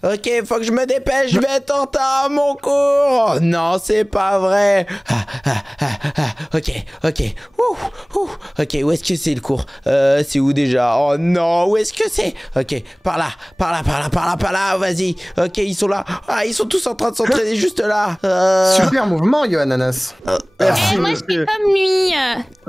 Ok, faut que je me dépêche, je vais être en retard à mon cours. Oh, non, c'est pas vrai. Ah, ah, ah, ah, ok, ok. Ouh, ouh. Ok, où est-ce que c'est le cours? Euh, C'est où déjà? Oh non, où est-ce que c'est? Ok, par là, par là, par là, par là, par là, vas-y. Ok, ils sont là. Ah, ils sont tous en train de s'entraîner juste là. Euh... Super mouvement, Yohannanas. Eh, moi, je fais comme lui.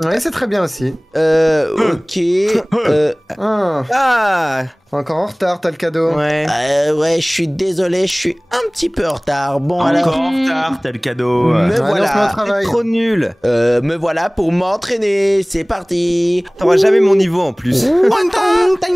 Ouais, c'est très bien aussi. Euh, ok. Euh, Ah, Ah encore en retard, t'as le cadeau. Ouais. euh, ouais, je suis désolé, je suis un petit peu en retard. Bon, alors, Encore en retard, t'as le cadeau. me voilà. Trop nul. Euh, me voilà pour m'entraîner. C'est parti. T'auras jamais mon niveau en plus.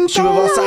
Tu veux voir ça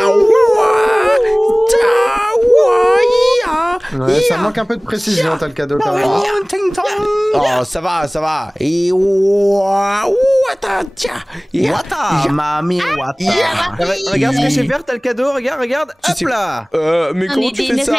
Ouais, ça manque un peu de précision, t'as le cadeau quand même. Oh, ça va, ça va. Et attends, tiens. Wata, mami, wata. Re- Regarde ce que je sais faire, t'as le cadeau, regarde, regarde. Tu Hop là Euh, mais comment tu fais ça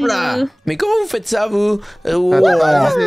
Hop là. Mais comment vous faites ça, vous Euh,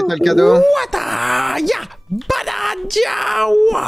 t'as le cadeau. Wata, ya.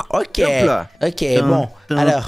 Ok, ok, bon. Alors,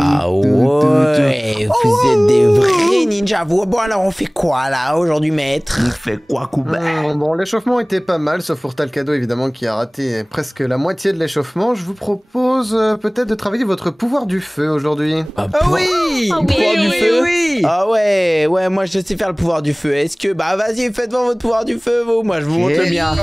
ah ouais, vous êtes des vrais ninjas. Vous, bon alors, on fait quoi là aujourd'hui, maître? On fait quoi, Kuba Hum, Bon, l'échauffement était pas mal, sauf pour Talcado évidemment qui a raté presque la moitié de l'échauffement. Je vous propose euh, peut-être de travailler votre pouvoir du feu aujourd'hui. Ah, Ah oui Ah oui, Pouvoir du oui, feu, oui Ah ouais, ouais, moi je sais faire le pouvoir du feu. Est-ce que, bah vas-y, faites voir votre pouvoir du feu, vous. Moi je vous montre le mien.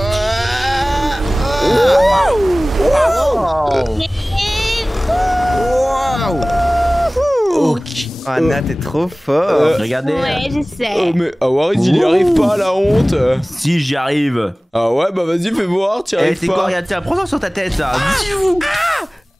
Ok. Ah, Nat, t'es trop fort Euh, Regardez. Ouais, je Oh sais. mais Awaris il y arrive pas la honte Si j'y arrive. Ah ouais bah vas-y fais voir tu y Eh, arrives c'est quoi pas Regarde, tiens, prends-ça sur ta tête, là.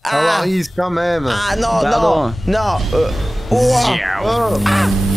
Ah, Waris, quand même. Ah non Pardon. non non euh, ouah,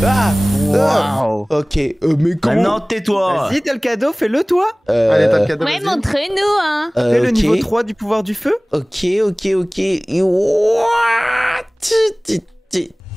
ah, Waouh ah. Ok euh, mais comment Maintenant, tais-toi. Vas-y, t'as le cadeau, fais-le toi Euh, Allez, t'as le cadeau. Ouais, montre-nous, hein. euh, Fais le niveau 3 du pouvoir du feu Ok ok ok Ouah,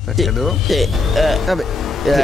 le cadeau. ti, euh, Ah, mais- euh,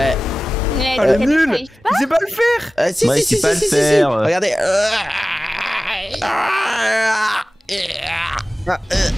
Ouais, Ah, le nul Il sait pas le faire euh, si Ouais, si si sait pas si le si, si, faire. si. Regardez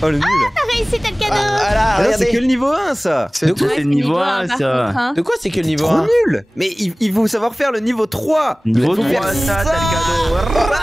Oh, le nul T'as réussi, t'as le cadeau. Ah, voilà, Ah c'est que le niveau 1, ça C'est quoi C'est le niveau 1, par ça. contre, hein. De quoi c'est que le niveau Trop 1 nul Mais il, il faut savoir faire le niveau 3 Niveau Faut 3, faire ça, t'as le cadeau.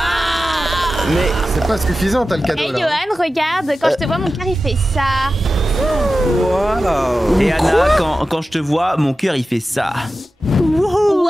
Mais C'est pas suffisant, t'as le cadeau Hey là. Johan, regarde, quand je te vois, mon cœur il fait ça. Waouh Et Anna, quand, quand je te vois, mon cœur il fait ça. Waouh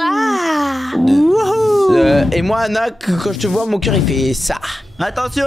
euh, Et moi Anna quand je te vois mon cœur il fait ça Attention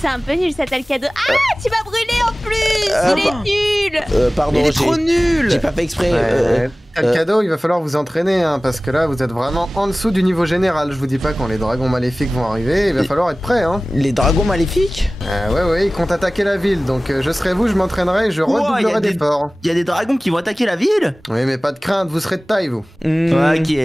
C'est un peu nul, ça t'as le cadeau. Ah, tu m'as brûlé en plus Euh, Il bah. est nul Euh, pardon, il est j'ai- trop nul J'ai pas fait exprès. euh, Ouais, Le euh, cadeau, il va falloir vous entraîner, hein, parce que là, vous êtes vraiment en dessous du niveau général. Je vous dis pas quand les dragons maléfiques vont arriver, il va falloir être prêt, hein. les dragons maléfiques Euh, ouais, ouais, ils comptent attaquer la ville, donc euh, je serai vous, je m'entraînerai, je Wow, redoublerai des- d'efforts. Il y a des dragons qui vont attaquer la ville? Oui, mais pas de crainte, vous serez de taille, vous. Hmm, Ok.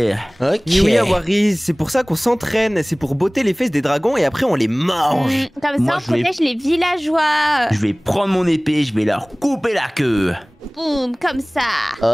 Ok. Oui, Awaris, c'est pour ça qu'on s'entraîne, c'est pour botter les fesses des dragons et après on les mange. Hum, Comme Moi, ça, je on vais- protège les villageois. Je vais prendre mon épée, je vais leur couper la queue. Boum, comme ça.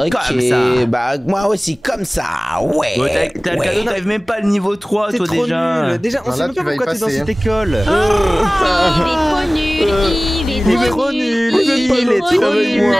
Ok, Comme ça. bah moi aussi comme ça, ouais. Ouais, t'as t'as le ouais. cadeau, t'arrives même pas le niveau 3, T'es toi trop déjà. nul Déjà, on sait même pas pourquoi t'es dans cette hein. école Il est trop nul, il est il est trop trop nul, nul, il il est est trop trop nul. nul. Moi,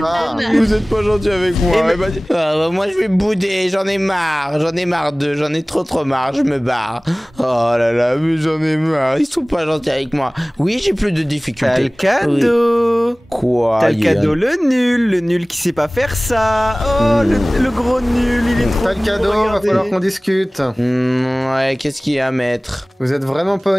pas. bam. Vous êtes pas gentil avec moi. Eh, eh ben, ah, bah, moi je vais bouder, j'en ai marre, j'en ai marre d'eux, j'en ai trop trop marre, je me barre. Oh là là, mais j'en ai marre, ils sont pas gentils avec moi. Oui, j'ai plus de T'as le difficultés. cadeau Quoi T'as le cadeau, le nul, le nul qui sait pas faire ça. Oh, le, le gros nul, il est trop T'as le cadeau, va falloir qu'on discute. Hmm, ouais, qu'est-ce qu'il y a à mettre Vous êtes vraiment pas au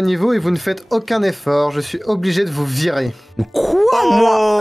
niveau et vous ne faites aucun effort, je suis obligé de vous virer. Quoi moi?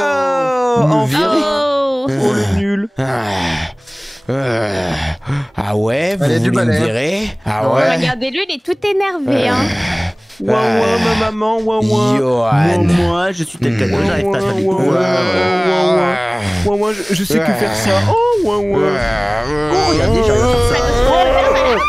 Oh, Me enfin. virer? Oh, Oh, le nul. ah. Euh, ah ouais, vous Allez, du voulez me virer? Ah Ouais. ouais? regardez-le, il est tout énervé. Hein. Ouin, ouin, ma maman, ouin, ouin. Johan. Moi, moi, je suis tel cadeau, j'arrive pas à faire des Ouais, coups. ouais, ouais. Ouin, ouin, je, je sais que faire ça. Oh, ouin, ouin. Oh, regardez, j'arrive à faire ça.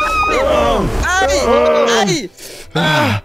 Aïe, aïe, Ah,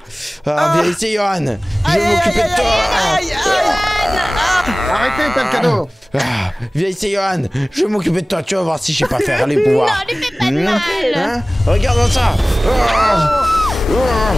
ah, viens ici, Johan. Je aïe, vais aïe, m'occuper de toi. aïe, aïe. Arrêtez, t'as le cadeau Ah, viens ici, Johan. Je vais m'occuper de toi. Tu vas voir si je sais pas faire les pouvoirs. Non, lui fais pas de Hmm, mal. hein Regarde ça. Ah, ah,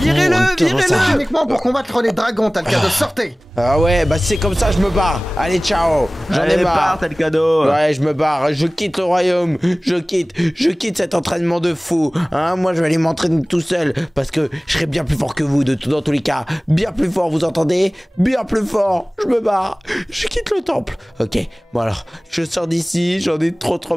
Virez-le, virez-le. Uniquement pour combattre les dragons, Talcado, sortez Ah ouais, bah c'est comme ça, je me barre. Allez, ciao. J'en ai marre. t'as le cadeau. Ouais, je me barre, je quitte le royaume, je quitte, je quitte cet entraînement de fou. Hein, moi, je vais aller m'entraîner tout seul parce que je serai bien plus fort que vous de tout- dans tous les cas. Bien plus fort, vous entendez? Bien plus fort. Je me barre, je quitte le temple. Ok, bon alors, je sors d'ici, j'en ai trop trop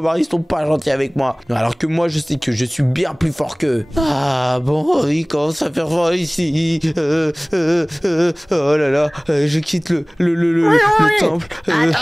marre, ils sont pas gentils avec moi. Alors que moi, je sais que je suis bien plus fort qu'eux. Ah bon, il commence à faire ici. Euh, euh, euh, oh là là, euh, je quitte le, le, le, le, le temple. Euh, euh,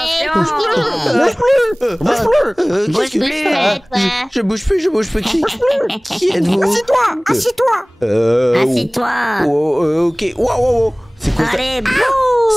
euh, euh, qu'est-ce que- bouge plus, Ah, toi. je, je bouge plus, je bouge plus. Qui, qui êtes-vous? Assieds-toi, assieds-toi. Euh. Assieds-toi. oh, euh, ok. Wow, wow, wow. C'est quoi ça Allez, bouh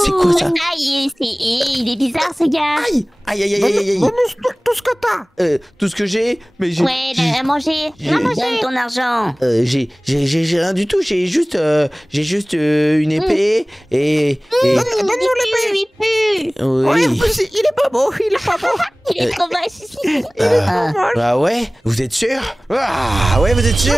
C'est quoi ça Aïe, c'est- il est bizarre ce gars. Aïe, aïe, aïe, aïe, aïe, aïe. Donne-nous tout, tout ce que t'as. Euh, tout ce que j'ai, mais j'ai. Ouais, j'ai- à manger. j'ai- Non, manger. Donne ton argent. euh, j'ai, j'ai, j'ai, j'ai rien du tout. J'ai juste, euh, j'ai juste euh, une épée et. et Donne-nous l'épée. Oui, plus. Ouais, en oui. plus, il est pas beau, il est pas beau. Il est trop moche. Ah, bah ouais. Vous êtes sûr? Ah ouais, vous êtes sûr?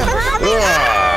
Ah.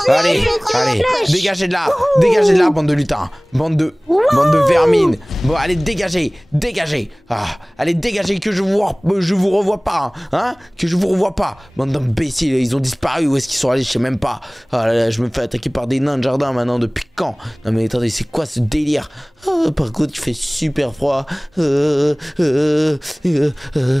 Allez, allez, dégagez de là, dégagez de là, bande de lutins, bande de, bande de vermines. Bon, allez, dégagez, dégagez. Ah, allez, dégagez que je vous, re- je vous revois pas, hein, hein, que je vous revois pas. Bande d'imbéciles, ils ont disparu. Où est-ce qu'ils sont allés Je sais même pas. Ah là là, je me fais attaquer par des nains de jardin maintenant. Depuis quand? Non mais attendez, c'est quoi ce délire? Ah, Par contre, il fait super froid. Euh, euh, euh, euh,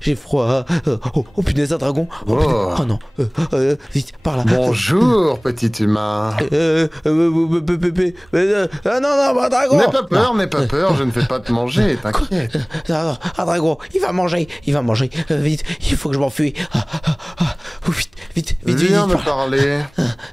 J'ai froid. Euh, oh, oh punaise, un dragon. Oh, punaise. Oh. Oh non, Euh, euh, vite, par là. Bonjour, petit humain. Euh, euh, euh, euh, euh, euh, euh, euh, ah non, non, un dragon N'aie pas peur, n'aie pas peur, je ne vais pas te manger, t'inquiète. Ah, Un dragon, il va manger, il va manger, Euh, vite, il faut que je m'enfuis. Ah, ah, ah, oh, vite, vite, vite, vite, Viens vite, me parler.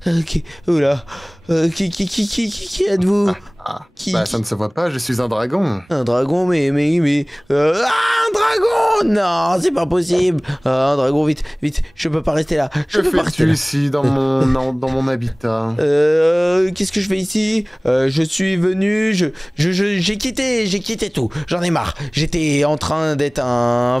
Ok, oula, Euh, qui, qui, qui, qui, qui, qui êtes-vous Ah, Qui- bah qui- ça ne se voit pas, je suis un dragon. Un dragon, mais, mais, mais, euh, ah, un dragon Non, c'est pas possible Ah, Un dragon, vite, vite, je peux pas rester là, je Que peux pas rester fais-tu là. ici dans mon, dans, dans mon habitat? Euh, qu'est-ce que je fais ici? Euh, Je suis venu, je, je, j'ai quitté, j'ai quitté tout. J'en ai marre. J'étais en train d'être un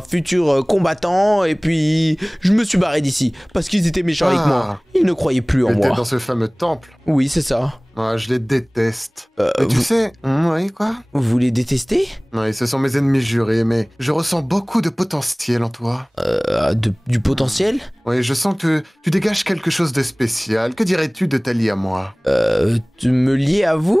futur combattant et puis je me suis barré d'ici parce qu'ils étaient méchants avec Ah. moi. Ils ne croyaient plus en moi. dans ce fameux temple. Oui, c'est ça. Ah, je les déteste. Euh, Mais tu vous, sais, hum, oui, quoi? Vous les détestez? Oui, ce sont mes ennemis jurés, mais je ressens beaucoup de potentiel en toi. Euh, de- Du potentiel? Oui, je sens que tu dégages quelque chose de spécial. Que dirais-tu de t'allier à moi? Euh, de me lier à vous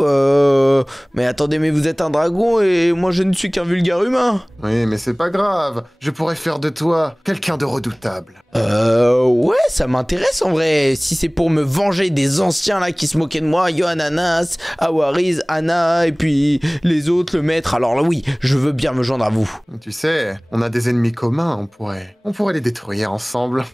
euh, Mais attendez, mais vous êtes un dragon et moi je ne suis qu'un vulgaire humain. Oui, mais c'est pas grave. Je pourrais faire de toi quelqu'un de redoutable. Euh, ouais, ça m'intéresse en vrai. Si c'est pour me venger des anciens là qui se moquaient de moi, Yohananas, Awariz, Anna et puis les autres, le maître. Alors là, oui, je veux bien me joindre à vous. Tu sais, on a des ennemis communs, on pourrait... On pourrait les détruire ensemble.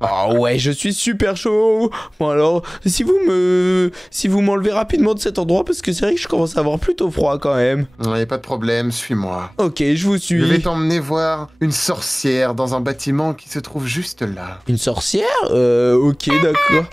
Ah ouais, je suis super chaud. Bon alors, si vous me, si vous m'enlevez rapidement de cet endroit parce que c'est vrai que je commence à avoir plutôt froid quand même. Oui, pas de problème, suis-moi. Ok, je vous Je vais suis. t'emmener voir une sorcière dans un bâtiment qui se trouve juste là. Une sorcière? Euh, ok, d'accord.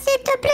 S'il te plaît.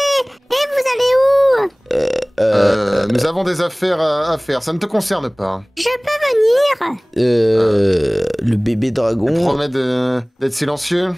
Et vous allez où? Euh, nous avons des affaires à, à faire, ça ne te concerne pas. Je peux venir Euh, le bébé dragon. Promets de- d'être silencieux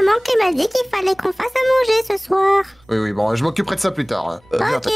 maman qui m'a dit qu'il fallait qu'on fasse à manger ce soir. Oui, oui, bon, je m'occuperai de ça plus tard. Viens, Takedo.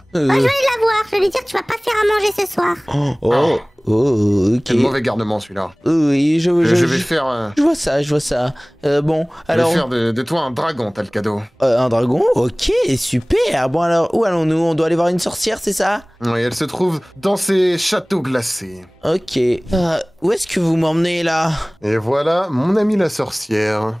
Euh, Ah, je vais la voir. Je vais lui dire que tu vas pas faire à manger ce soir. oh, oh, oh, ok. Quel mauvais garnement celui-là. Oui, je, Je, je, je vais je- faire, euh, je vois ça, je vois ça. Euh, bon, je vais alors, faire de, de toi un dragon, t'as le cadeau. euh, un dragon, ok, super. Bon alors, où allons-nous? On doit aller voir une sorcière, c'est ça? Oui, elle se trouve dans ces châteaux glacés. Ok. Euh, où est-ce que vous m'emmenez là? Et voilà, mon ami la sorcière.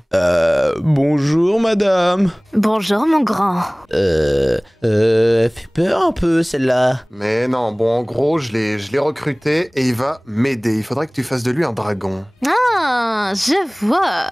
Euh, bonjour madame. Bonjour mon grand. Euh, euh, elle fait peur un peu celle-là. Mais non, bon, en gros, je l'ai je l'ai recruté et il va m'aider. Il faudrait que tu fasses de lui un dragon. Ah, je vois.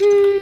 Hmm,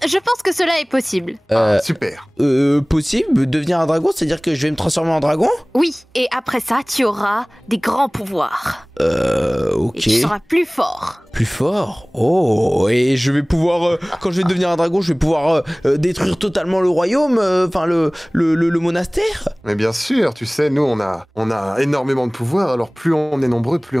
je pense que cela est possible. Euh, Ah, super. euh, possible de devenir un dragon, c'est-à-dire que je vais me transformer en dragon? Oui, et après ça, tu auras des grands pouvoirs. Euh, ok. Et tu seras plus fort. Plus fort Oh, et je vais pouvoir, euh, quand je vais devenir un dragon, je vais pouvoir euh, euh, détruire totalement le royaume, euh, enfin le, le, le, le monastère Mais bien sûr, tu sais, nous, on a, on a énormément de pouvoir, alors plus on est nombreux, plus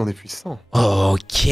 on est puissant. Ok,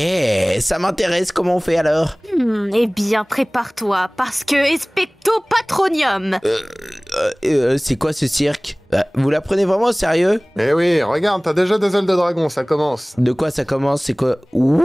ça m'intéresse, comment on fait alors? Hmm, eh bien, prépare-toi, parce que Especto Patronium Euh, euh, C'est quoi ce cirque? Euh, Vous la prenez vraiment au sérieux? Eh oui, regarde, t'as déjà des ailes de dragon, ça commence. De quoi ça commence? C'est quoi? What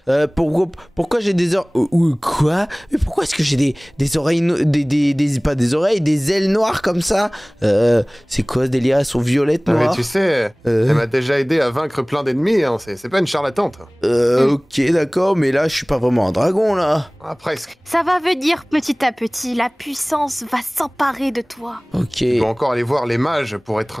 Euh, pourquoi, pourquoi j'ai des oreilles ou quoi? Mais pourquoi est-ce que j'ai des, des oreilles no- des, des, des- pas des oreilles des ailes noires comme ça? Euh, C'est quoi ce délire? Elles sont violettes Non, mais noires? tu sais, Euh, elle m'a déjà aidé à vaincre plein d'ennemis, hein, c'est pas une charlatante. euh, Ok d'accord mais là je suis pas vraiment un dragon là Ah, presque. Ça va venir petit à petit, la puissance va s'emparer de toi. Ok Tu dois encore aller voir les mages pour être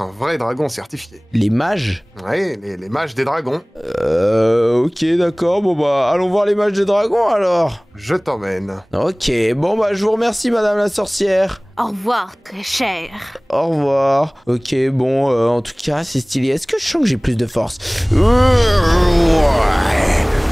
un vrai dragon certifié. Les mages? Ouais, les, les mages des dragons. Euh ok d'accord bon bah allons voir les mages des dragons alors Je t'emmène. Ok bon bah je vous remercie madame la sorcière Au revoir, très cher. Au revoir. Ok, bon, euh, en tout cas, c'est stylé. Est-ce que je sens que j'ai plus de force? Euh,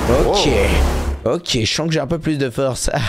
Ouais. Ok. Je sens que j'ai un peu plus de force.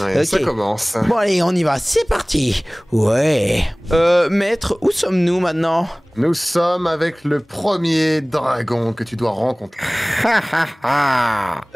Ouais, Ok. ça commence. Bon, allez, on y va. C'est parti. Ouais. Euh, maître, où sommes-nous maintenant? Nous sommes avec le premier dragon que tu dois rencontrer.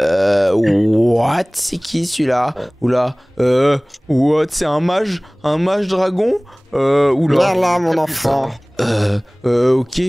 Euh, what? C'est qui celui-là? Oula. Euh, what? C'est un mage? Un mage dragon? Euh, oula. Viens là, mon enfant. Euh, euh, ok.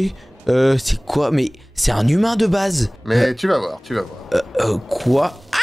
Euh, c'est quoi? Mais c'est un humain de base. Mais tu vas voir, tu vas voir. Euh, quoi? Ah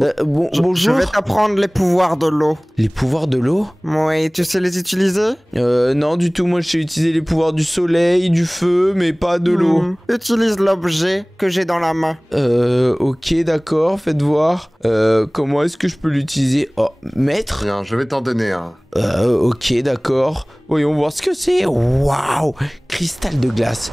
Euh, bon, Je, je bonjour. vais t'apprendre les pouvoirs de l'eau. Les pouvoirs de l'eau? Oui, tu sais les utiliser? Euh, non, du tout. Moi, je sais utiliser les pouvoirs du soleil, du feu, mais pas de l'eau. Hmm. Utilise l'objet que j'ai dans la main. Euh, ok, d'accord. Faites voir. Euh, comment est-ce que je peux l'utiliser? Oh, maître? Bien, je vais t'en donner un. Euh, ok, d'accord. Voyons voir ce que c'est. Waouh Cristal de glace.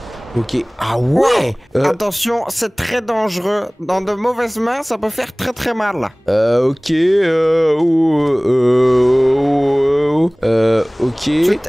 Ok. Ah ouais euh, Attention, c'est très dangereux. Dans de mauvaises mains, ça peut faire très très mal. euh, ok. Euh, oh, euh, euh, ok. Tu,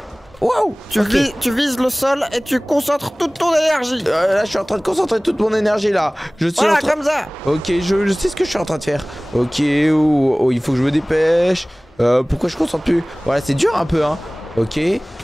Waouh tu vis- tu vises le sol et tu concentres toute ton énergie. Euh, là, je suis en train de concentrer toute mon énergie là. Je suis Voilà, comme ça. Ok, je, je sais ce que je suis en train de faire. Ok, oh, oh, il faut que je me dépêche. Euh, pourquoi je concentre plus? Voilà, c'est dur un peu, hein. Ok.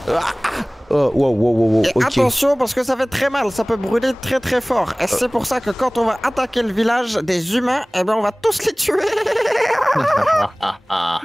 Ah, ah. Oh, wow, wow, wow, wow, Et ok. attention parce que ça fait très mal, ça peut brûler très très fort. Et c'est pour ça que quand on va attaquer le village des humains, eh ben on va tous les tuer.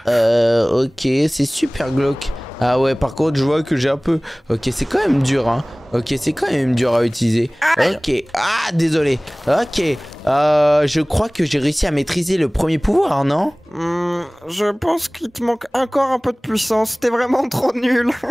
Euh, ok, c'est super glauque. Ah ouais, par contre, je vois que j'ai un peu... Ok, c'est quand même dur, hein. Ok, c'est quand même dur à utiliser. Ok. Ah, désolé. Ok. Euh, je crois que j'ai réussi à maîtriser le premier pouvoir, non? Hmm, je pense qu'il te manque encore un peu de puissance. T'es vraiment trop nul.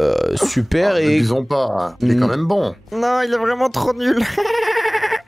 Euh, super, Ne et... disons pas, hein. il est Hmm. quand même bon. non, il est vraiment trop nul.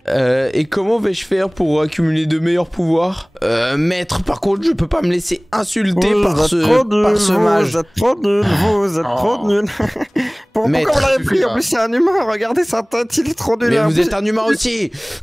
Euh, et comment vais-je faire pour accumuler de meilleurs pouvoirs? Euh, Maître, par contre, je peux pas me laisser insulter vous par ce, nul, par ce vous mage. êtes trop nul, vous êtes trop Oh. nul. Pour, Maître. pourquoi vous l'avez pris? En plus, c'est un humain. Regardez sa tête, il est trop nul. Mais vous plus- êtes un humain aussi.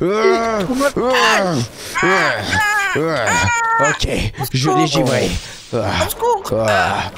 Ok, je l'ai givré. Ah, ah.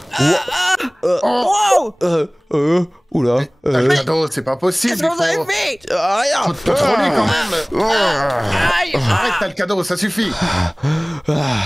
Wa- Wow euh, euh, oula. euh, Cadeau, c'est pas possible. Qu'est-ce que vous il avez fait? Ah, rien. Faut te contrôler quand même. Ah, Arrête, t'as le cadeau, ça suffit. ah,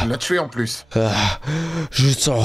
Tu l'as tué en plus. ah. je sens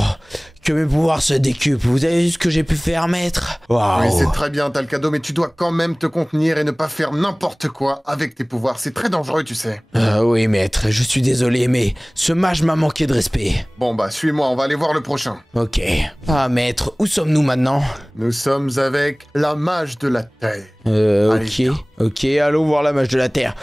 que mes pouvoirs se décuplent. Vous avez vu ce que j'ai pu faire, maître Waouh. Oui, c'est très bien, t'as le cadeau, mais tu dois quand même te contenir et ne pas faire n'importe quoi avec tes pouvoirs. C'est très dangereux, tu sais. Ah oui, maître, je suis désolé, mais ce mage m'a manqué de respect. Bon, bah, suis-moi, on va aller voir le prochain. Ok. Ah, maître, où sommes-nous maintenant? Nous sommes avec la mage de la terre. Euh, Allez, ok. viens. Ok, allons voir la mage de la Terre.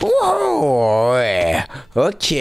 Wow, ouais. Ok.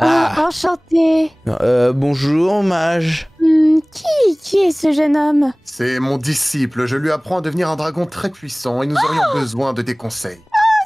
Ah, Oh, enchanté. euh, bonjour, mage. Hmm, qui, qui est ce jeune homme? C'est mon disciple, je lui apprends à devenir un dragon très puissant et nous aurions besoin de tes conseils.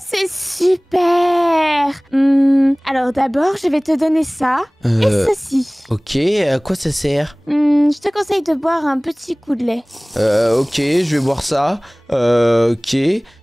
C'est super. Hmm, alors d'abord, je vais te donner ça Euh, et ceci. ok, à quoi ça sert? Hmm, je te conseille de boire un petit coup de lait. Euh, ok, je vais boire ça. Euh, ok,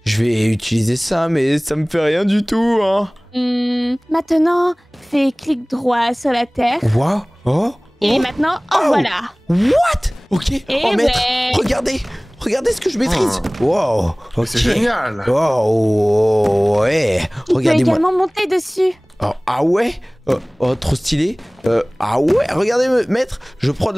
je vais utiliser ça, mais ça me fait rien du tout, hein. Hmm, maintenant, fais clic droit sur la terre. Wow. Oh. Et oh. maintenant, en Oh. voilà. What? Ok. Et oh, maître, ouais. regardez. Regardez ce que je maîtrise. Wow, ok. C'est génial. Wow, ouais. Tu peux Regardez-moi. également monter dessus. Oh, ah ouais oh, oh, trop stylé. Euh, ah ouais, regardez, maître, je prends de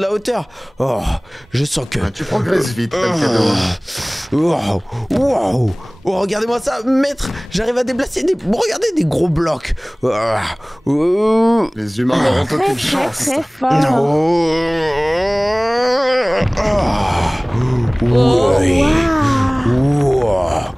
la hauteur. Oh, je sens que... Ouais, Tu progresses vite, Talcado. Wow, wow. Oh, regardez-moi ça, maître. J'arrive à déplacer des... Bon, regardez, des gros blocs. Ah, oh, Les humains n'auront aucune chance. très fort. Oh, ouais. Wow,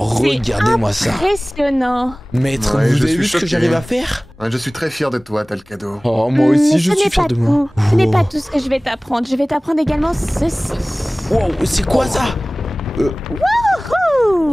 wow, C'est regardez-moi ça. Impressionnant. Maître, Ouais, vous je avez suis vu ce que j'arrive à faire? Je suis très fier de toi, Talcado. Oh, moi aussi, Hmm, je suis fier pas de moi. tout. Ce n'est pas Wow. tout ce que je vais t'apprendre. Je vais t'apprendre également ceci. Wow, c'est quoi ça? euh...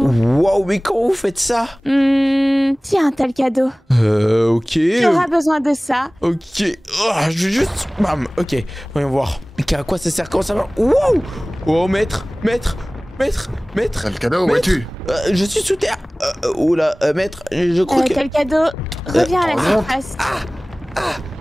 Wow, mais comment vous faites ça Hmm, tiens, t'as le cadeau. Euh, ok. Tu auras besoin de ça. Ok. Oh, je vais juste. Bam. Ok. Voyons voir. À quoi ça sert Comment ça va Wow Oh, maître, maître, maître, maître. Talcado, où Maître. es-tu Euh, je suis sous terre. Euh, euh, oula, euh, maître, je crois Euh, que. t'as le cadeau. Reviens à la surface.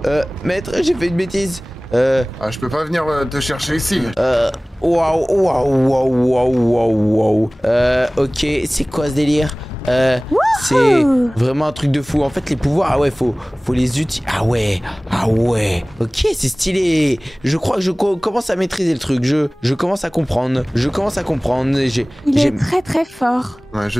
Euh, maître, j'ai fait une bêtise. Euh, ah, Je peux pas venir euh, te chercher ici. euh. Waouh, waouh, waouh, waouh, waouh. Euh, ok, c'est quoi ce délire? Euh, c'est vraiment un truc de fou. En fait, les pouvoirs, ah ouais, faut, faut les utiliser. Ah ouais, ah ouais. Ok, c'est stylé. Je crois que je co- commence à maîtriser le truc. Je, je commence à comprendre. Je commence à comprendre. J'ai, Il est très très fort. Ouais, je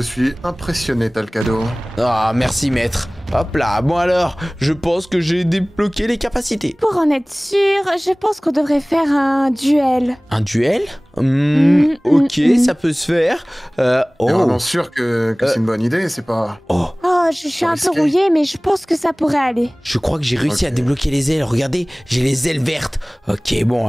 suis impressionné, Talcado. Ah, merci maître. Hop là. Bon alors, je pense que j'ai débloqué les capacités. Pour en être sûr, je pense qu'on devrait faire un duel. Un duel? Hmm, Mm, Ok, mm, ça peut se faire. Euh, T'es oh, vraiment sûr que, que Euh. c'est une bonne idée, c'est pas... oh. Oh, je suis un peu risqué. rouillée, mais je pense que ça pourrait aller. Je crois que j'ai réussi à débloquer les ailes. Regardez, j'ai les ailes vertes. Ok, bon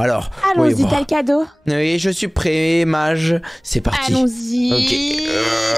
alors. Allons-y, t'as le cadeau. Oui, je suis prêt, mage. C'est parti. Allons-y. Ok.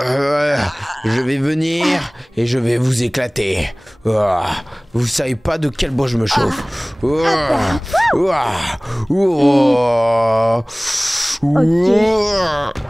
Euh, je vais venir et je vais vous éclater. Ah, vous savez pas de quel bois je me chauffe. Ah, ah, ah,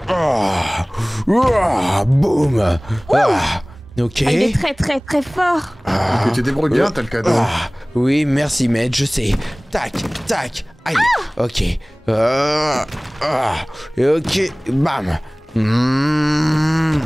ah, ah, Boum. Ah, Ok. Ah, il est très très très fort. Que tu débrouilles bien, Talcado. Ah, oui, merci, maître, je sais. Tac, tac, aïe. Ok. Euh, ah, et ok, bam. Hmm,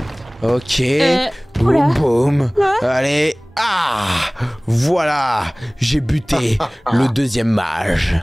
ok. Euh, boum, oula. boum. Ouais. Allez. Ah, voilà. J'ai buté le deuxième mage.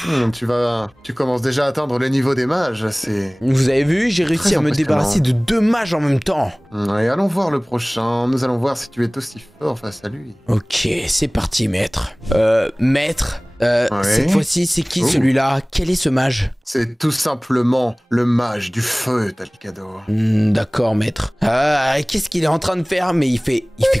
Hmm, tu vas... Tu commences déjà à atteindre les niveaux des mages, c'est... Vous avez vu, j'ai réussi à me débarrasser de deux mages en même temps. Ouais, allons voir le prochain. Nous allons voir si tu es aussi fort face à lui. Ok, c'est parti, maître. Euh, maître, euh, Ouais. cette fois-ci, c'est qui Oh. celui-là? Quel est ce mage? C'est tout simplement le mage du feu, Talcado. Hmm, D'accord, maître. Ah, qu'est-ce qu'il est en train de faire? Mais il fait, il fait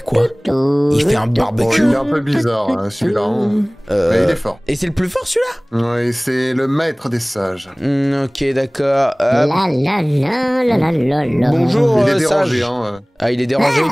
quoi? Il fait un barbecue? il est un peu bizarre, hein, celui-là. hein. Euh, Mais il est fort. Et c'est le plus fort celui-là? Ouais, c'est le maître des sages. Hmm, Ok, d'accord. Euh, La la la la la la la. bonjour, il euh, est dérangé, sage. hein. euh. Ah, il est dérangé.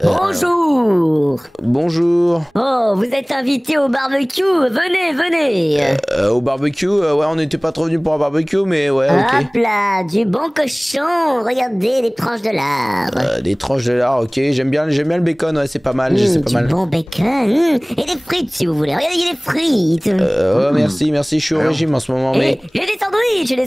Bonjour Bonjour. Oh, vous êtes invité au barbecue Venez, venez Euh, au barbecue, euh, ouais, on n'était pas trop venus pour un barbecue, mais ouais, ok. Hop là, du bon cochon Regardez les tranches de lard Euh, des tranches de lard, ok. J'aime bien, j'aime bien le bacon, ouais, c'est pas mal, Mmh, c'est pas Du mal. bon bacon mmh, Et des frites si vous voulez Regardez, il y a des frites Euh, ouais, merci, merci. Je suis au régime en ce moment, Et mais. j'ai des sandwichs, j'ai des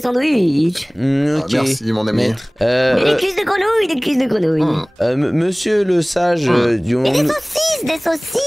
sandwichs Hmm, Ah, ok. merci, mon ami. Maître. Euh, Et des euh, cuisses de grenouille, des cuisses de grenouille Mmh. euh, m- monsieur le sage, euh, du- des on- saucisses, des saucisses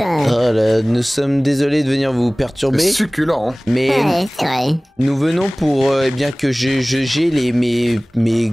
Oh là, nous sommes désolés de venir vous C'est perturber, succulent. hein. mais Ouais, c'est vrai nous venons pour euh, eh bien que je- je- j'ai les mes, mes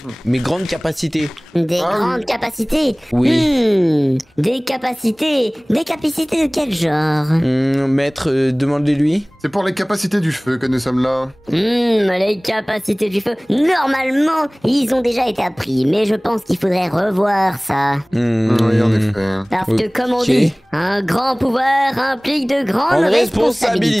mes grandes capacités. Des Ah oui. grandes capacités Oui. Hmm, Des capacités Des capacités de quel genre? Hmm, maître, euh, demandez-lui. C'est pour les capacités du feu que nous sommes là. Hmm, les capacités du feu, normalement, ils ont déjà été appris, mais je pense qu'il faudrait revoir ça. Hmm, Oui, en effet. Parce que, comme on dit, un grand pouvoir implique de grandes responsabilités.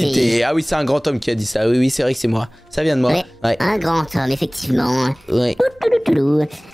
responsabilité. Ah oui, c'est un grand homme qui a dit ça. Oui, oui, c'est vrai que c'est moi. Ça vient de moi. Ouais, Ouais. un grand homme, effectivement. ouais.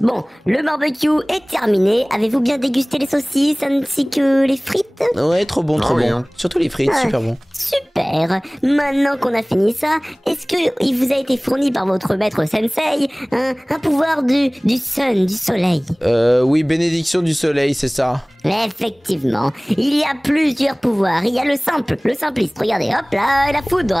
Bon, le barbecue est terminé. Avez-vous bien dégusté les saucisses ainsi que les frites? Ouais, trop bon, trop Ah oui, bon. hein. Surtout les frites, super bon. Super. Maintenant qu'on a fini ça, est-ce que il vous a été fourni par votre maître sensei un, un pouvoir du, du sun, du soleil? Euh, oui, bénédiction du soleil, c'est ça. Effectivement, il y a plusieurs pouvoirs. Il y a le simple, le simpliste. Regardez, hop là, la foudre.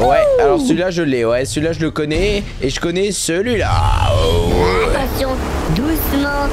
Ouais, alors celui-là je l'ai, ouais, celui-là je le connais, et je connais celui-là. Oh. Attention, doucement,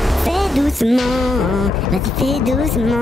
doucement. Vas-y, fais doucement.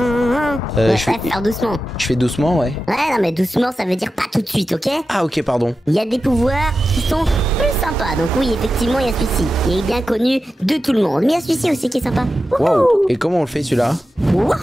Euh, ouais, je fais- faire doucement. Je fais doucement, ouais. Ouais, non, mais doucement, ça veut dire pas tout de suite, ok Ah, ok, pardon. Il y a des pouvoirs qui sont plus sympas. Donc oui, effectivement, il y a celui-ci. Il est bien connu de tout le monde. Mais il y a celui-ci aussi qui est sympa. Wow. Et comment on le fait celui-là Wouhou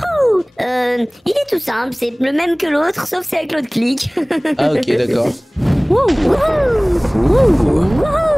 Euh, il est tout simple. C'est le même que l'autre, sauf c'est avec l'autre clic. Ah, ok, d'accord.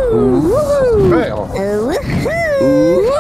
Super. Euh, wouhou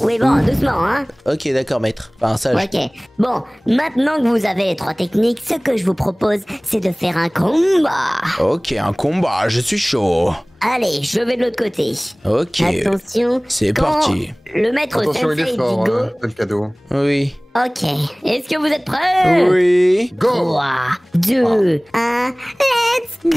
Oui, bon, doucement, hein Ok, d'accord, maître. Enfin, sage. Ok. Bon, maintenant que vous avez les trois techniques, ce que je vous propose, c'est de faire un combat. Ok, un combat, je suis chaud. Allez, je vais de l'autre côté. Ok. Attention. c'est quand parti. Le maître Attention, il est dit fort, go. hein, c'est le cadeau. Oui. Ok. Est-ce que vous êtes prêts? Oui. Go 3, 2, 1, let's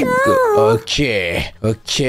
go Ok. Ok.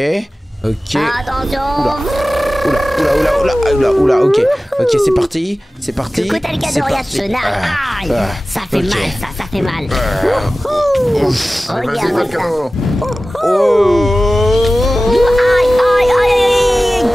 Ok. Attention Oula, oula, oula, oula, oula, oula, ok. Ok, c'est parti. C'est parti. Coucou C'est parti. Ah, Aïe ah, Ça fait mal, ça, ça fait mal Allez, Vas-y, Regarde ça. Oh. Aïe, aïe, aïe,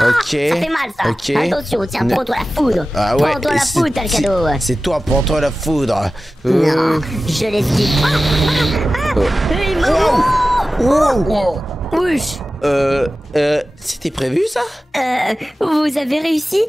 Ah, Ok. Ça fait mal ça Ok. Attention, tiens, prends-toi la foudre Ah ouais. Prends-toi la foudre, t'as le c'est- cadeau C'est toi, prends-toi la foudre. Euh, Non, je l'esquive Ah, ah, ah, Il me Wow. Ouch Euh, euh, c'était prévu ça? Euh, vous avez réussi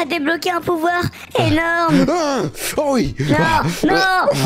à débloquer un pouvoir énorme Ah, Oh oui Non, Ah, non,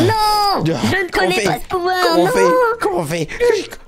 non Je ne on connais pas ce pouvoir, Comment on non fait Comment on fait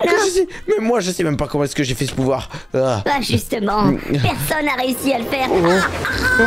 je sais- Mais moi je sais même pas comment est-ce que j'ai fait ce pouvoir. Ah. Bah justement, personne n'a réussi à le faire. Oh.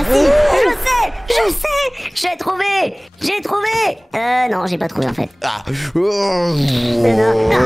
Ah, si, je sais, je sais, j'ai trouvé, j'ai trouvé. Euh, non, j'ai pas trouvé en fait. Ah. Mais non. Ah,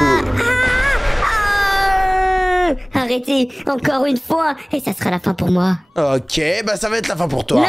ah, ah. Arrêtez, encore une fois, et ça sera la fin pour moi. Ok, bah ça va être la fin pour toi.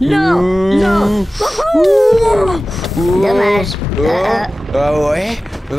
Non, non, non. Wouhou. Dommage. Oh. Euh, euh, Ah ouais Ah.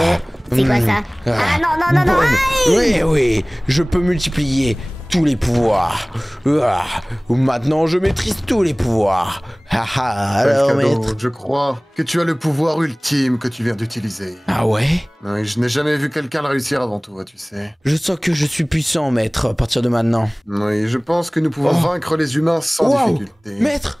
c'est quoi Hmm. ça Ah non, non, non, non. Aïe. Oui, oui, je peux multiplier tous les pouvoirs. Ah. Maintenant, je maîtrise tous les pouvoirs. Alors, maître. Je crois que tu as le pouvoir ultime que tu viens d'utiliser. Ah ouais? Oui, je n'ai jamais vu quelqu'un le réussir avant toi, tu sais. Je sens que je suis puissant, maître, à partir de maintenant. Oui, je pense que nous pouvons Oh. vaincre les humains sans Wow. difficulté. Maître,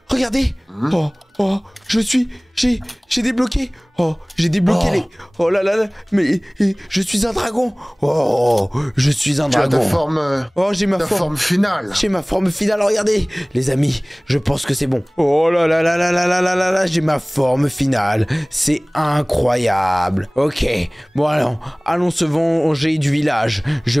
regardez Hmm? Oh, oh, je suis... J'ai... Débloqué Oh, j'ai débloqué Oh. les... Oh là là là Mais... Je suis un dragon Oh, je suis un Tu as ta dragon forme, euh, Oh, j'ai ma forme... forme finale. J'ai ma forme finale, regardez Les amis, je pense que c'est bon. Oh là là là là là là là là là, j'ai ma forme finale. C'est incroyable. Ok, bon alors, allons se venger du village. Je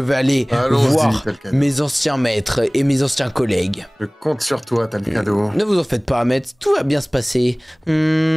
vais aller voir mes anciens maîtres et mes anciens collègues. Je compte sur toi, t'as le cadeau. Ne vous en faites pas, maître, tout va bien se passer.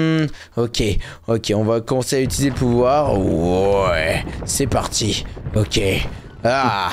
Hmm, ok, ok, on va commencer à utiliser le pouvoir. Ouais, c'est parti. Ok. Ah,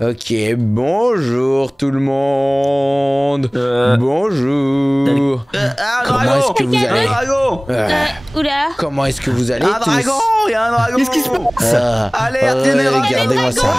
ok, bonjour tout le monde. Euh. Bonjour. Euh, un Comment dragon est-ce que vous allez Un dragon Euh, Oula comment est-ce que vous allez Un tous dragon Il y a un dragon Qu'est-ce qui se passe Ah, Alerte euh, Regardez-moi ça.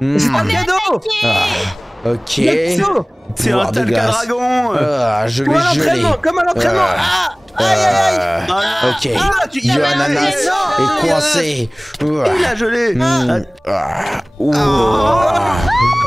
Le cadeau ah, ok. C'est un tel dragon Ah, je Comme vais à l'entraînement, comme à l'entraînement Ah. Ah Aïe aïe aïe Ah, ok. ah, tu- Yo Ananas est coincé. Il a gelé.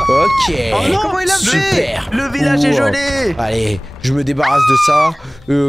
Ok. Oh non, Comment il a fait Super. Le village est gelé Allez, je me débarrasse de ça.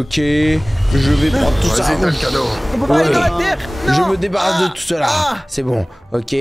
Ok. Je vais prendre tout ça. Cadeau. On peut pas dans la terre Je me débarrasse de tout cela. Ah. C'est bon. Ok.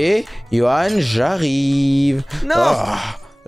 Johan, j'arrive. Non.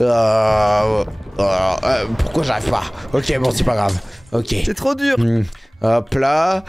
Euh, euh, euh, pourquoi j'arrive pas Ok, bon, c'est pas grave. Ok. C'est trop dur Hmm. Hop là.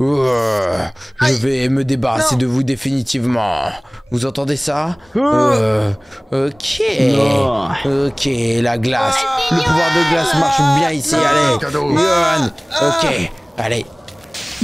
Je vais me débarrasser Non. de vous définitivement. Vous entendez ça Oh. Euh, Ok. Non. Ok, la glace. Le pouvoir de glace marche bien ici. Allez. Cadeau. Johan. Ok. Allez.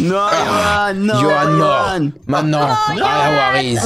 No, ah, Johan mort. Maintenant, no, Allez.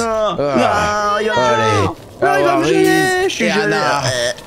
Ah, il va me geler, je suis. Allez,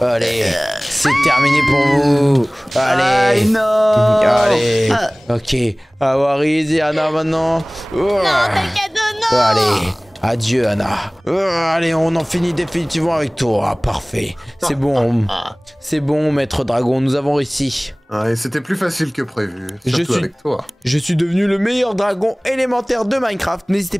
ah. c'est terminé pour vous. Allez. Ah, non. Allez. Ah. Ok, Ayawaris et Anna maintenant. Non, t'inquiète, non. Allez. Adieu, Anna. Euh, allez, on en finit définitivement avec toi. Ah, parfait. C'est bon. C'est bon, maître dragon. Nous avons réussi. Ouais, c'était plus facile que prévu, Je surtout suis- avec toi. Je suis devenu le meilleur dragon élémentaire de Minecraft. N'hésitez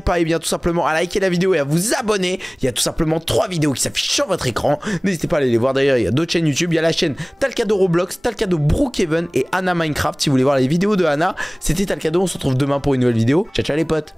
pas, et bien tout simplement à liker la vidéo et à vous abonner. Il y a tout simplement trois vidéos qui s'affichent sur votre écran. N'hésitez pas à aller les voir. D'ailleurs, il y a d'autres chaînes YouTube. Il y a la chaîne Talcado Roblox, Talcado Brookhaven et Anna Minecraft. Si vous voulez voir les vidéos de Anna, c'était Talcado. On se retrouve demain pour une nouvelle vidéo. Ciao, ciao les potes.